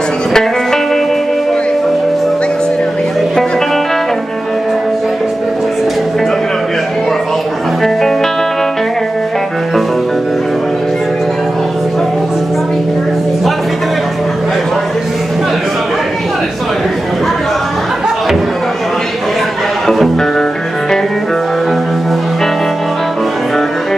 Amen.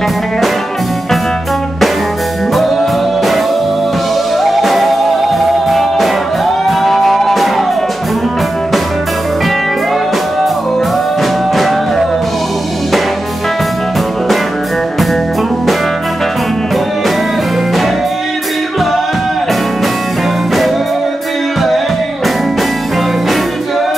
Música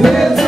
Mesmo